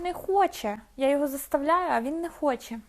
не хоче. Я його заставляю, а він не хоче.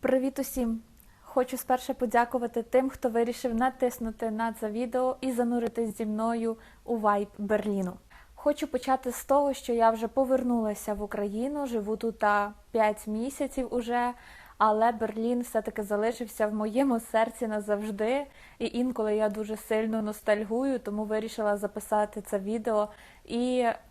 Привіт усім! Хочу спершу подякувати тим, хто вирішив натиснути на це відео і зануритись зі мною у вайб Берліну. Хочу почати з того, що я вже повернулася в Україну, живу тут 5 місяців уже, але Берлін все-таки залишився в моєму серці назавжди. І інколи я дуже сильно ностальгую, тому вирішила записати це відео і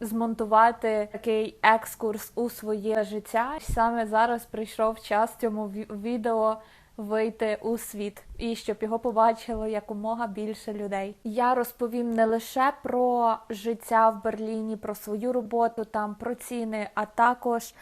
змонтувати такий екскурс у своє життя. Саме зараз прийшов час цьому ві- відео вийти у світ і щоб його побачило якомога більше людей. Я розповім не лише про життя в Берліні, про свою роботу там, про ціни, а також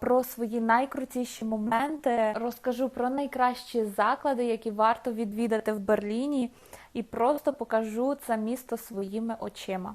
про свої найкрутіші моменти. Розкажу про найкращі заклади, які варто відвідати в Берліні, і просто покажу це місто своїми очима.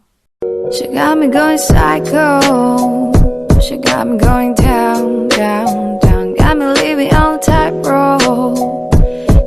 She got me going psycho. She got me going down, down, down. Got me living on tightrope.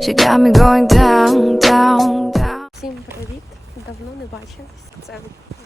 She got me going down, down, down. Всім привіт! Давно не бачились. Це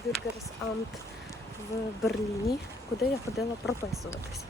Bürgers Amt в Берліні, куди я ходила прописуватись.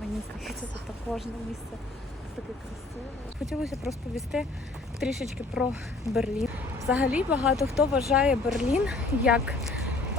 Мені здається, це кожне місце таке красиве. Хотілося б розповісти трішечки про Берлін. Взагалі багато хто вважає Берлін як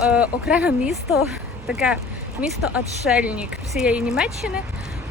е, окреме місто, таке місто отшельник всієї Німеччини,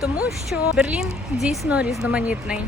тому що Берлін дійсно різноманітний.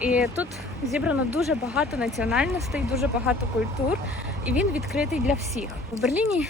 І тут зібрано дуже багато національностей, дуже багато культур, і він відкритий для всіх. В Берліні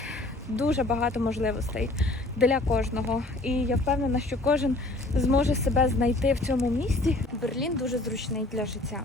дуже багато можливостей для кожного. І я впевнена, що кожен зможе себе знайти в цьому місті. Берлін дуже зручний для життя.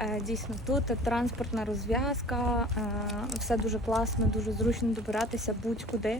Е, Дійсно, тут транспортна розв'язка, е, все дуже класно, дуже зручно добиратися будь-куди.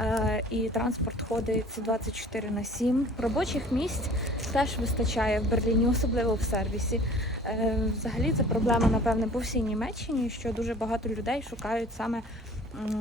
Е, І транспорт ходить 24 на 7. Робочих місць теж вистачає в Берліні, особливо в сервісі. Е, Взагалі це проблема, напевне, по всій Німеччині, що дуже багато людей шукають саме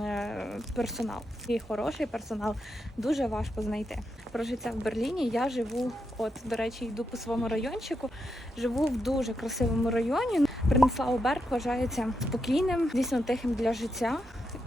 е, персонал. І хороший персонал дуже важко знайти. Про життя в Берліні я живу, от, до речі, йду по своєму райончику. Живу в дуже красивому районі. Принцлауберг вважається спокійним, дійсно тихим для життя.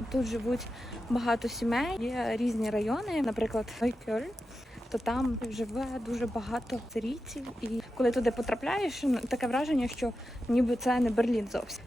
І тут живуть багато сімей, є різні райони, наприклад, Кьольн. То там живе дуже багато сирійців, і коли туди потрапляєш, таке враження, що ніби це не Берлін зовсім.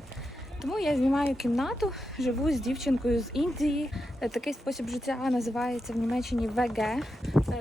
Тому я знімаю кімнату, живу з дівчинкою з Індії. Е, Такий спосіб життя називається в Німеччині ВГ. Е,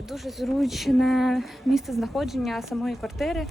Дуже зручне місце знаходження самої квартири.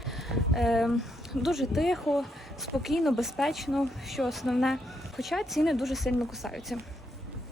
Е, Дуже тихо, спокійно, безпечно, що основне. Хоча ціни дуже сильно кусаються.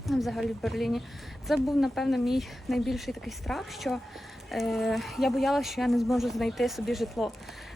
Взагалі в Берліні. Це був, напевно, мій найбільший такий страх, що я боялася, що я не зможу знайти собі житло.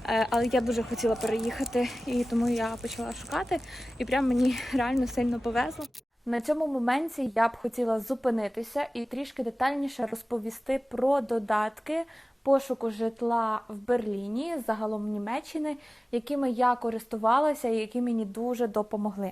Е, але я дуже хотіла переїхати, і тому я почала шукати, і прям мені реально сильно повезло. На цьому моменті я б хотіла зупинитися і трішки детальніше розповісти про додатки пошуку житла в Берліні, загалом Німеччини, якими я користувалася і які мені дуже допомогли.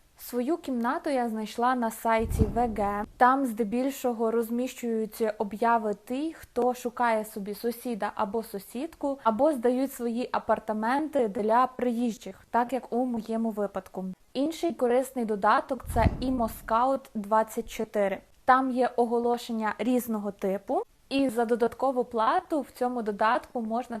Свою кімнату я знайшла на сайті ВГ. Там здебільшого розміщуються обяви тих, хто шукає собі сусіда або сусідку, або здають свої апартаменти для приїжджих, так як у моєму випадку. Інший корисний додаток це ImoScout 24. Там є оголошення різного типу. І за додаткову плату в цьому додатку можна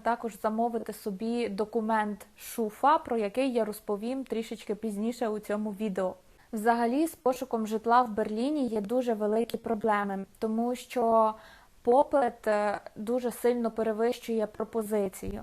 також замовити собі документ шуфа, про який я розповім трішечки пізніше у цьому відео. Взагалі, з пошуком житла в Берліні є дуже великі проблеми, тому що попит е, дуже сильно перевищує пропозицію.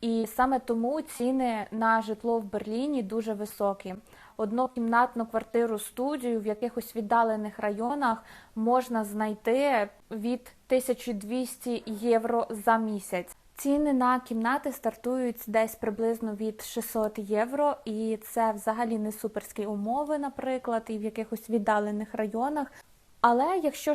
І саме тому ціни на житло в Берліні дуже високі. Однокімнатну квартиру студію в якихось віддалених районах можна знайти від 1200 євро за місяць. Ціни на кімнати стартують десь приблизно від 600 євро, і це взагалі не суперські умови, наприклад, і в якихось віддалених районах. Але якщо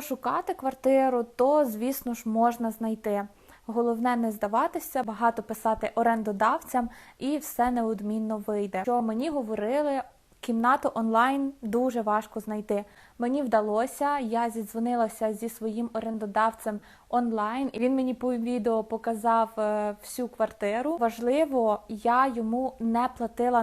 шукати квартиру, то звісно ж можна знайти. Головне не здаватися, багато писати орендодавцям, і все неодмінно вийде. Що мені говорили, кімнату онлайн дуже важко знайти. Мені вдалося, я зідзвонилася зі своїм орендодавцем онлайн, і він мені по відео показав е, всю квартиру. Важливо, я йому не платила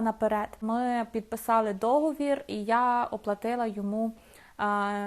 наперед. Ми підписали договір, і я оплатила йому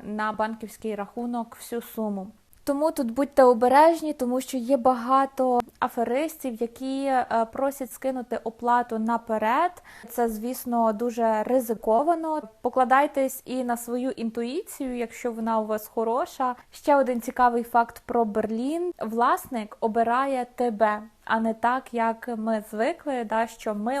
на банківський рахунок всю суму. Тому тут будьте обережні, тому що є багато аферистів, які е, просять скинути оплату наперед. Це, звісно, дуже ризиковано. Покладайтесь і на свою інтуїцію, якщо вона у вас хороша. Ще один цікавий факт про Берлін: власник обирає тебе. А не так, як ми звикли, да, що ми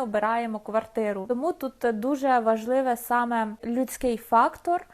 обираємо квартиру. Тому тут дуже важливе саме людський фактор,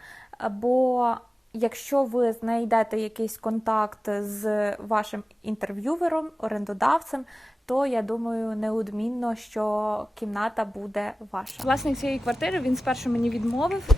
бо Якщо ви знайдете якийсь контакт з вашим інтерв'ювером, орендодавцем, то я думаю, неодмінно, що кімната буде ваша. Власник цієї квартири він спершу мені відмовив,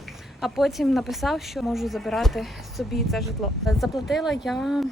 а потім написав, що можу забирати собі це житло. Заплатила я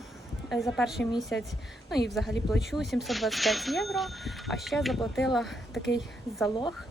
е, за перший місяць, ну і взагалі плачу 725 євро. А ще заплатила такий залог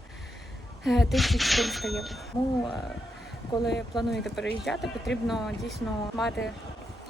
е, 1400 євро. Тому е, коли плануєте переїжджати, потрібно дійсно мати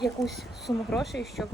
якусь суму грошей, щоб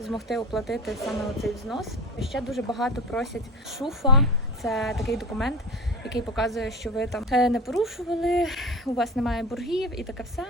змогти оплатити саме цей взнос. Ще дуже багато просять шуфа. Це такий документ, який показує, що ви там е, не порушували, у вас немає боргів і таке все.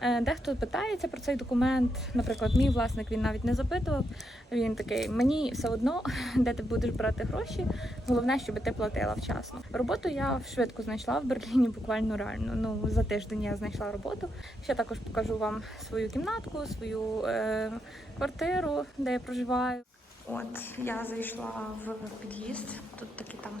Е, Дехто питається про цей документ. Наприклад, мій власник він навіть не запитував. Він такий: мені все одно, де ти будеш брати гроші. Головне, щоб ти платила вчасно. Роботу я швидко знайшла в Берліні, буквально реально. Ну за тиждень я знайшла роботу. Ще також покажу вам свою кімнатку, свою е, квартиру, де я проживаю. От я зайшла в під'їзд. Тут такі там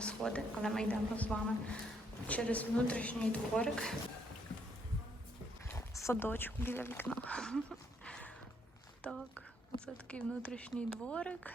сходи, але ми йдемо з вами через внутрішній дворик. Садочок біля вікна. Так, це такий внутрішній дворик.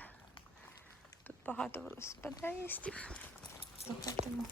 Тут багато велосипедистів. Заходимо.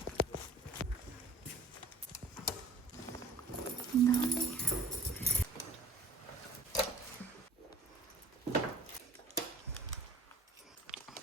Далі.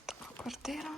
Така квартира.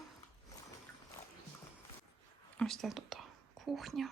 Ось це тут кухня.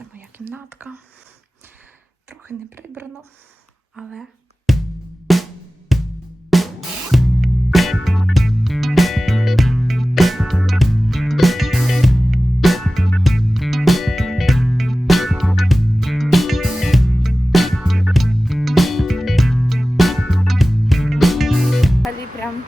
Це моя кімнатка. Трохи не прибрано, але. Прям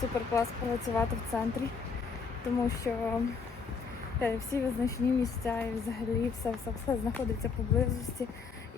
супер клас працювати в центрі, тому що всі визначні місця і взагалі все, все, все знаходиться поблизості.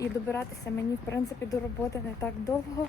І добиратися мені, в принципі, до роботи не так довго.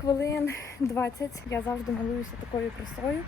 Хвилин 20. Я завжди малююся такою красою.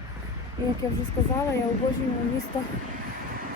І як я вже сказала, я обожнюю місто,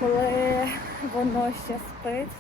коли воно ще спить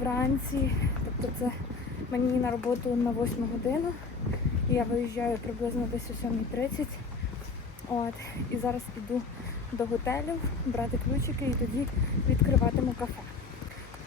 вранці. Тобто це мені на роботу на 8 годину. І Я виїжджаю приблизно десь о 7.30. От. І зараз іду до готелю брати ключики і тоді відкриватиму кафе.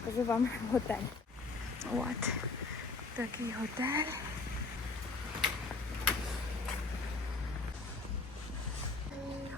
Покажу вам готель. От. Такий готель.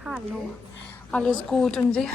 Hallo. Alles gut und Sie?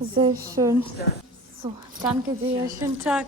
Sehr schön. So, danke sehr. Schönen Tag.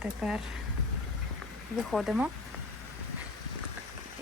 Тепер виходимо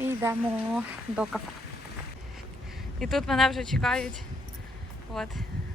і йдемо до кафе. І тут мене вже чекають от,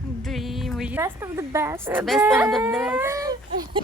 дві мої best of the best. Best of the best.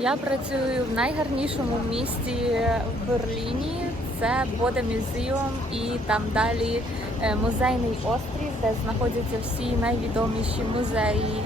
Я працюю в найгарнішому місті в Берліні. Це Боде Мюзеум і там далі е, музейний острів, де знаходяться всі найвідоміші музеї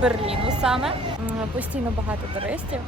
Берліну саме. Постійно багато туристів,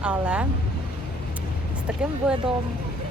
але з таким видом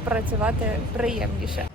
працювати приємніше.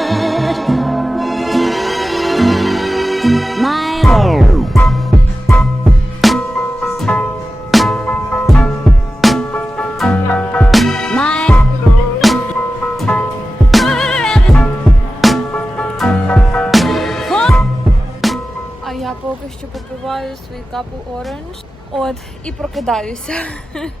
Я поки що попиваю свій капу оранж. От, і прокидаюся.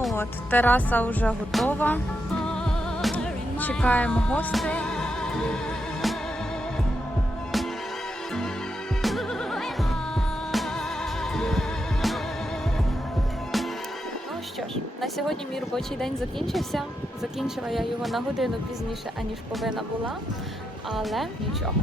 ну от, тераса вже готова. Чекаємо гостей. Ну що ж, На сьогодні мій робочий день закінчився. Закінчила я його на годину пізніше, аніж повинна була, але нічого.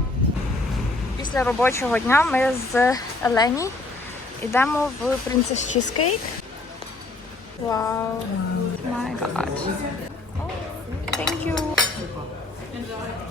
Після робочого дня ми з Елені йдемо в Princess Cheesecake. Вау! My God! Oh, thank you!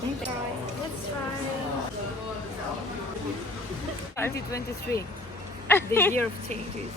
Let's try. Let's try. 2023, the year of changes.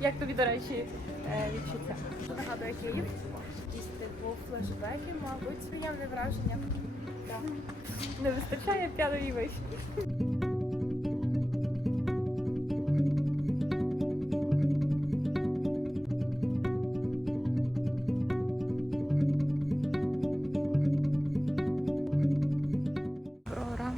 Як тобі, до речі, Е, Відчуття. Нагадує Київ? Якісь типу флешбеки, мабуть, приємне враження. Не вистачає п'яної вишні?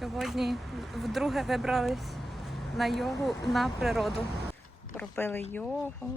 Сьогодні вдруге вибрались на йогу на природу. Робили йогу.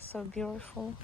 So beautiful.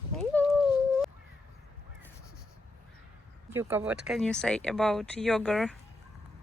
Yuka, what can you say about yoga?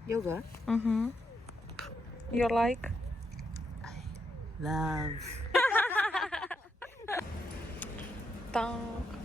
Yoga? Mm-hmm. You like? Love. Так,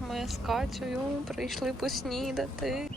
ми з Катєю прийшли поснідати.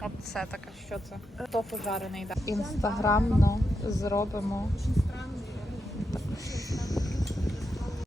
От це таке, що це? Тофу жарений, так. Інстаграмно зробимо.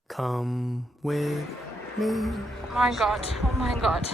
Come with me, О май гад, о май гад.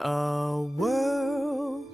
A world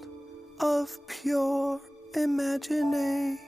of pure imagination.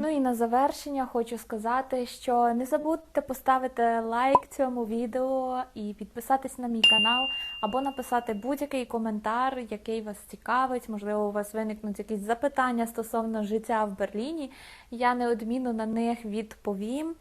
Ну і на завершення хочу сказати, що не забудьте поставити лайк цьому відео і підписатись на мій канал, або написати будь-який коментар, який вас цікавить. Можливо, у вас виникнуть якісь запитання стосовно життя в Берліні. Я неодмінно на них відповім.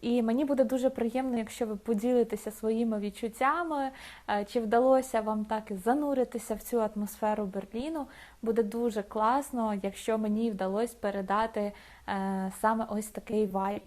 І мені буде дуже приємно, якщо ви поділитеся своїми відчуттями, е, чи вдалося вам так і зануритися в цю атмосферу Берліну. Буде дуже класно, якщо мені вдалося передати е, саме ось такий вайб.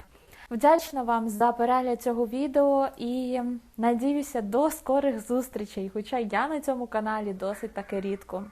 Вдячна вам за перегляд цього відео і надіюся до скорих зустрічей, хоча я на цьому каналі досить таки рідко.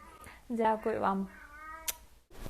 Дякую вам.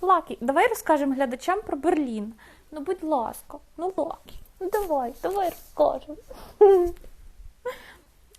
Лакі, давай розкажемо глядачам про Берлін. Ну, будь ласка, ну Лакі, ну давай, давай розкажемо.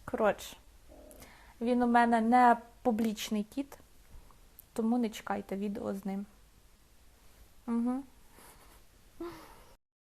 Коротше, він у мене не публічний кіт, тому не чекайте відео з ним. Угу.